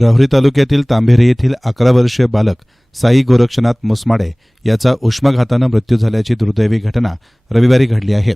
राहुरी तालुक्यातील तांभेरे येथील अकरा वर्षीय बालक साई गोरक्षनाथ मुसमाडे याचा उष्माघातानं मृत्यू झाल्याची दुर्दैवी घटना रविवारी घडली आहे.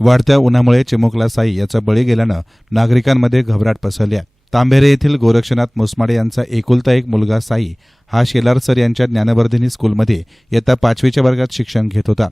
वाढत्या उन्हामुळे चिमुकला साई याचा बळी गेल्यानं नागरिकांमध्ये घबराट पसरली आहे. तांभेरे येथील गोरक्षनाथ मुसमाडे यांचा एकुलता एक मुलगा साई हा शेलारसर यांच्या ज्ञानवर्धिनी स्कूलमध्ये येत्या पाचवीच्या वर्गात शिक्षण घेत होता.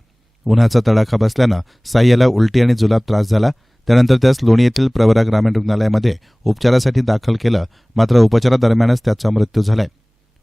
उन्हाचा तडाखा बसल्यानं साई याला उलटी आणि जुलाब त्रास झाला. त्यानंतर त्यास लोणी येथील प्रवरा ग्रामीण रुग्णालयामध्ये उपचारासाठी दाखल केलं. मात्र उपचारादरम्यानच त्याचा मृत्यू झालाय.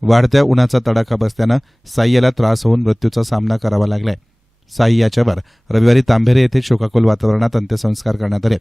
वाढत्या उन्हाचा तडाखा बसल्यानं साई याला त्रास होऊन मृत्यूचा सामना करावा लागलाय. साई याच्यावर रविवारी तांभेरे येथे शोकाकुल वातावरणात अंत्यसंस्कार करण्यात आले.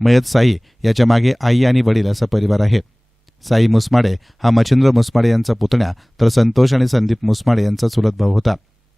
मयत साई याच्या मागे आई आणि वडील असा परिवार आहे. साई मुसमाडे हा मच्छिंद्र मुसमाडे यांचा पुतण्या तर संतोष आणि संदीप मुसमाडे यांचा चुलत भाऊ होता.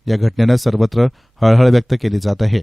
या घटनेनं सर्वत्र हळहळ व्यक्त केली जात आहे.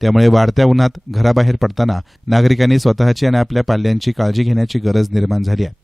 त्यामुळे वाढत्या उन्हात घराबाहेर पडताना नागरिकांनी स्वतःची आणि आपल्या पाल्यांची काळजी घेण्याची गरज निर्माण झाली आहे.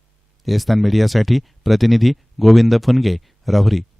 एस्तान मीडियासाठी प्रतिनिधी गोविंद फुनगे राहुरी.